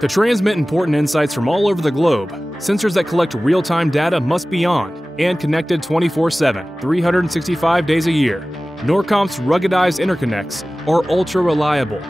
To transmit important insights from all over the globe, sensors that collect real time data must be on and connected 24 7, 365 days a year. Norcomp's ruggedized interconnects are ultra reliable,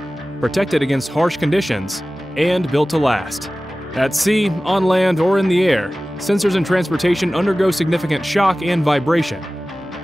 protected against harsh conditions, and built to last. At sea, on land, or in the air, sensors in transportation undergo significant shock and vibration.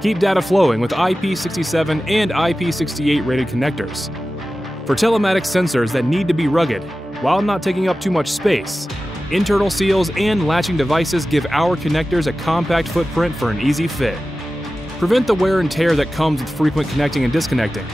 Keep data flowing with IP67 and IP68 rated connectors. For telematics sensors that need to be rugged, while not taking up too much space, internal seals and latching devices give our connectors a compact footprint for an easy fit. Prevent the wear and tear that comes with frequent connecting and disconnecting.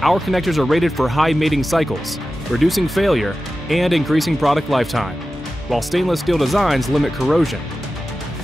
Our connectors are rated for high mating cycles, reducing failure and increasing product lifetime, while stainless steel designs limit corrosion.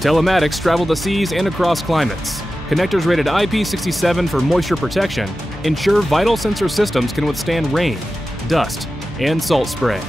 Telematics travel the seas and across climates. Connectors rated IP67 for moisture protection ensure vital sensor systems can withstand rain, dust, and salt spray.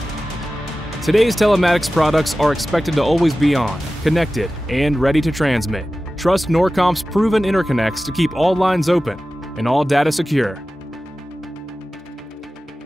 Today's telematics products are expected to always be on, connected, and ready to transmit. Trust Norcomp's proven interconnects to keep all lines open and all data secure.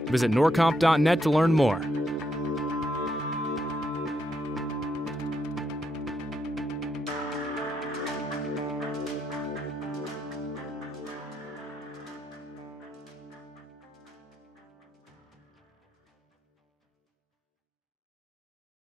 Visit norcomp.net to learn more.